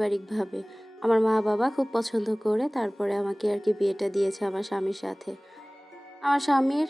পারিবারিকভাবে। আমার মা বাবা খুব পছন্দ করে, তারপরে আমাকে আর কি বিয়েটা দিয়েছে আমার স্বামীর সাথে। আমার স্বামীর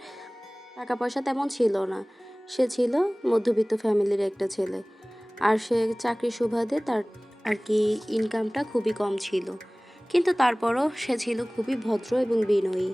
টাকা পয়সা তেমন ছিল না। সে ছিল মধ্যবিত্ত ফ্যামিলির একটা ছেলে। আর সে চাকরি সুবাদে তার আর কি ইনকামটা খুবই কম ছিল। কিন্তু তারপরও সে ছিল খুবই ভদ্র এবং বিনয়ী।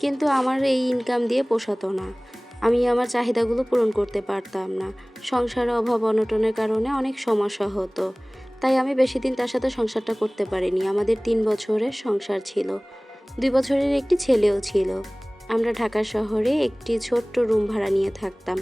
কিন্তু আমার এই ইনকাম দিয়ে পোষাতো না। আমি আমার চাহিদাগুলো পূরণ করতে পারতাম না। সংসারে অভাব অনটনের কারণে অনেক সমস্যা হতো। তাই আমি বেশি দিন তার সাথে সংসারটা করতে পারিনি। আমাদের তিন বছরের সংসার ছিল। দুই বছরের একটি ছেলেও ছিল। আমরা ঢাকা শহরে একটি ছোট্ট রুম ভাড়া নিয়ে থাকতাম।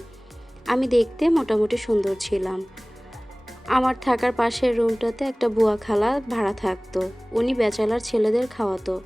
আমি দেখতে মোটামুটি সুন্দর ছিলাম। আমার থাকার পাশের রুমটাতে একটা বুয়া খালা ভাড়া থাকতো। উনি ব্যাচেলার ছেলেদের খাওয়াতো।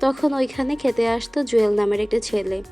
তখন ওইখানে খেতে আসতো জুয়েল নামের একটা ছেলে।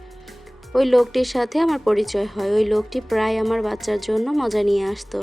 ওই লোকটির সাথে আমার পরিচয় হয়। ওই লোকটি প্রায় আমার বাচ্চার জন্য মজা নিয়ে আসতো।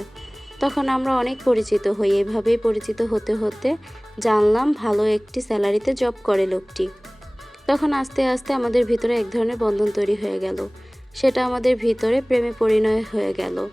তখন আমরা অনেক পরিচিত হই। এভাবেই পরিচিত হতে হতে জানলাম ভালো একটি স্যালারিতে জব করে লোকটি। তখন আস্তে আস্তে আমাদের ভিতরে এক ধরনের বন্ধন তৈরি হয়ে গেল। সেটা আমাদের ভিতরে প্রেমে পরিণয় হয়ে গেল।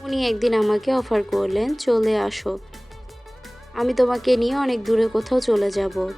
উনি একদিন আমাকে অফার করলেন, চলে আসো। আমি তোমাকে নিয়ে অনেক দূরে কোথাও চলে যাব।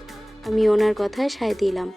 আমি ওনার কথায় সায় দিলাম।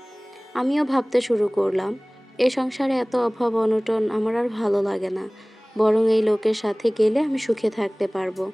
আমিও ভাবতে শুরু করলাম, এ সংসারে এত অভাব, অনটন আমার আর ভালো লাগে না। বরং এই লোকের সাথে গেলে আমি সুখে থাকতে পারব।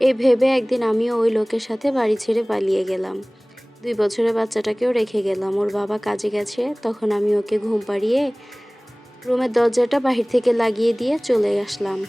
এই ভেবে একদিন আমিও ওই লোকের সাথে বাড়ি ছেড়ে পালিয়ে গেলাম। দুই বছরের বাচ্চাটাকেও রেখে গেলাম। ওর বাবা কাজে গেছে, তখন আমি ওকে ঘুম পাড়িয়ে রুমের দরজাটা বাহির থেকে লাগিয়ে দিয়ে চলে আসলাম।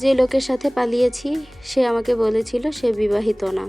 যে লোকের সাথে পালিয়েছি, সে আমাকে বলেছিল সে বিবাহিত না।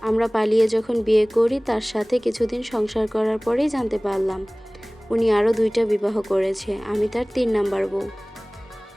আমরা পালিয়ে যখন বিয়ে করি, তার সাথে কিছুদিন সংসার করার পরেই জানতে পারলাম, উনি আরও দুইটা বিবাহ করেছে। আমি তার তিন নাম্বার বউ।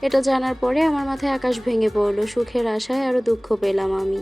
এটা জানার পরে আমার মাথায় আকাশ ভেঙে পড়ল, সুখের আশায় আরও দুঃখ পেলাম আমি।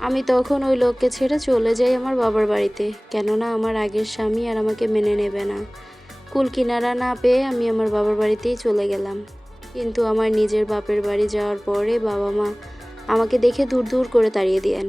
আমি তখন ওই লোককে ছেড়ে চলে যাই আমার বাবার বাড়িতে, কেননা আমার আগের স্বামী আর আমাকে মেনে নেবে না। কুল কিনারা না পেয়ে আমি আমার বাবার বাড়িতেই চলে গেলাম। কিন্তু আমার নিজের বাপের বাড়ি যাওয়ার পরে বাবা মা আমাকে দেখে দূর দূর করে তাড়িয়ে দেন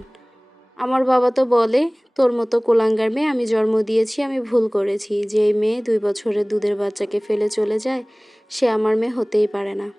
আমার বাবা তো বলে তোর মতো কোলাঙ্গার মেয়ে আমি জন্ম দিয়েছি, আমি ভুল করেছি। যে মেয়ে দুই বছরের দুধের বাচ্চাকে ফেলে চলে যায়, সে আমার মেয়ে হতেই পারে না।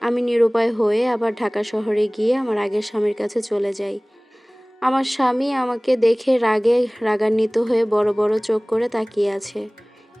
আমি নিরুপায় হয়ে আবার ঢাকা শহরে গিয়ে আমার আগের স্বামীর কাছে চলে যাই। আমার স্বামী আমাকে দেখে রাগে রাগান্বিত হয়ে বড় বড় চোখ করে তাকিয়ে আছে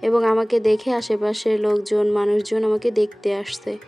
এবং আমাকে দেখে আশেপাশের লোকজন, মানুষজন আমাকে দেখতে আসছে।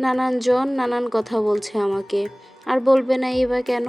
নানান জন নানান কথা বলছে আমাকে। আর বলবে না এই বা কেন?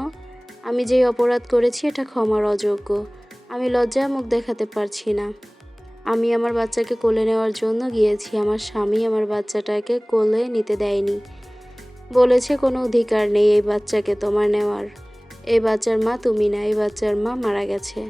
আমি যেই অপরাধ করেছি, এটা ক্ষমার অযোগ্য। আমি লজ্জায় মুখ দেখাতে পারছি না। আমি আমার বাচ্চাকে কোলে নেওয়ার জন্য গিয়েছি। আমার স্বামী আমার বাচ্চাটাকে কোলে নিতে দেয়নি। বলেছে, কোনো অধিকার নেই এই বাচ্চাকে তোমার নেওয়ার। এই বাচ্চার মা তুমি না, এই বাচ্চার মা মারা গেছে।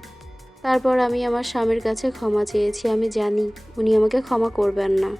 তারপর আমি আমার স্বামীর কাছে ক্ষমা চেয়েছি। আমি জানি, উনি আমাকে ক্ষমা করবেন না।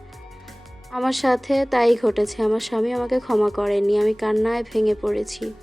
আমার সাথে তাই ঘটেছে। আমার স্বামী আমাকে ক্ষমা করেননি। আমি কান্নায় ভেঙে পড়েছি।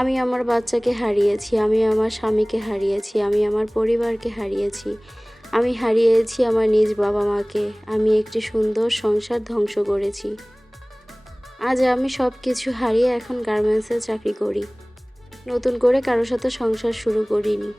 আমি আমার বাচ্চাকে হারিয়েছি, আমি আমার স্বামীকে হারিয়েছি, আমি আমার পরিবারকে হারিয়েছি। আমি হারিয়েছি আমার নিজ বাবা মাকে। আমি একটি সুন্দর সংসার ধ্বংস করেছি। আজ আমি সব কিছু হারিয়ে এখন গার্মেন্টসে চাকরি করি। নতুন করে কারোর সাথে সংসার শুরু করিনি।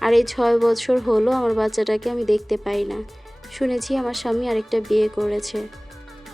আর এই ছয় বছর হলো আমার বাচ্চাটাকে আমি দেখতে পাই না। শুনেছি আমার স্বামী আরেকটা বিয়ে করেছে।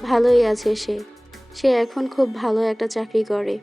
ভালোই আছে সে। সে এখন খুব ভালো একটা চাকরি করে।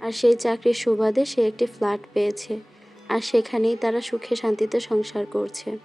আর সেই চাকরির সুবাদে সে একটি ফ্ল্যাট পেয়েছে আর সেখানেই তারা সুখে শান্তিতে সংসার করছে।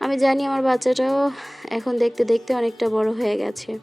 আমি জানি আমার বাচ্চাটাও এখন দেখতে দেখতে অনেকটা বড় হয়ে গেছে।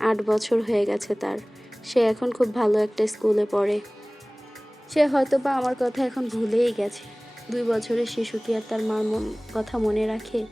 আট বছর হয়ে গেছে তার। সে এখন খুব ভালো একটা স্কুলে পড়ে। সে হয়তো বা আমার কথা এখন ভুলেই গেছে। দুই বছরের শিশু কি আর তার মার কথা মনে রাখে?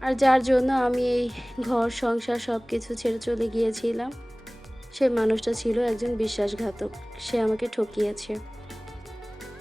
আর যার জন্য আমি এই ঘর, সংসার সব কিছু ছেড়ে চলে গিয়েছিলাম। সে মানুষটা ছিল একজন বিশ্বাসঘাতক। সে আমাকে ঠকিয়েছে।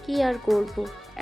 কি আর করব?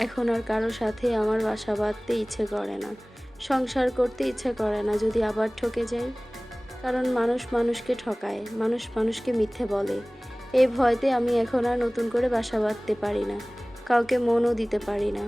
এখন আর কারোর সাথে আমার বাসা বাঁধতে ইচ্ছে করে না। সংসার করতে ইচ্ছে করে না যদি আবার ঠকে যাই কারণ মানুষ মানুষকে ঠকায়, মানুষ মানুষকে মিথ্যে বলে। এই ভয়তে আমি এখন আর নতুন করে বাসা বাঁধতে পারি না, কাউকে মনও দিতে পারি না।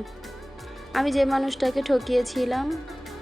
আমি যে মানুষটাকে ঠকিয়েছিলাম,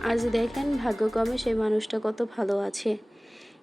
আজ দেখেন ভাগ্যক্রমে সেই মানুষটা কত ভালো আছে।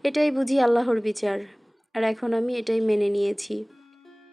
এটাই বুঝি আল্লাহর বিচার। আর এখন আমি এটাই মেনে নিয়েছি।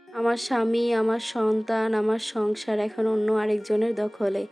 আমার স্বামী, আমার সন্তান, আমার সংসার এখন অন্য আরেকজনের দখলে।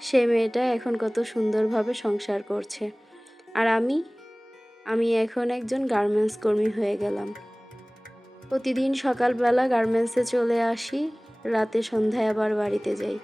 সে মেয়েটা এখন কত সুন্দরভাবে সংসার করছে। আর আমি আমি এখন একজন গার্মেন্টস কর্মী হয়ে গেলাম। প্রতিদিন সকালবেলা গার্মেন্টসে চলে আসি, রাতে সন্ধ্যায় আবার বাড়িতে যাই।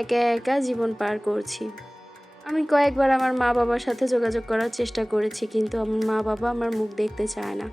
একা একা জীবন পার করছি। আমি কয়েকবার আমার মা বাবার সাথে যোগাযোগ করার চেষ্টা করেছি, কিন্তু আমার মা বাবা আমার মুখ দেখতে চায় না।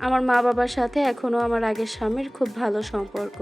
আমার মা বাবার সাথে এখনও আমার আগের স্বামীর খুব ভালো সম্পর্ক।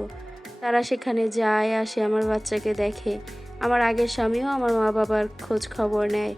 তারা সেখানে যায়, আসে, আমার বাচ্চাকে দেখে। আমার আগের স্বামীও আমার মা বাবার খোঁজ খবর নেয়।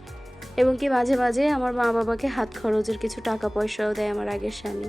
এবং কি মাঝে মাঝে আমার মা বাবাকে হাত খরচের কিছু টাকা পয়সাও দেয় আমার আগের স্বামী।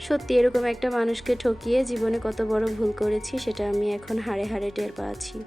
সত্যি, এরকম একটা মানুষকে ঠকিয়ে জীবনে কত বড় ভুল করেছি, সেটা আমি এখন হাড়ে হাড়ে টের পাচ্ছি।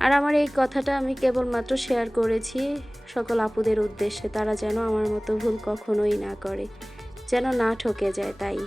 আর আমার এই কথাটা আমি কেবলমাত্র শেয়ার করেছি সকল আপুদের উদ্দেশ্যে। তারা যেন আমার মতো ভুল কখনোই না করে। যেন না ঠকে যায় তাই।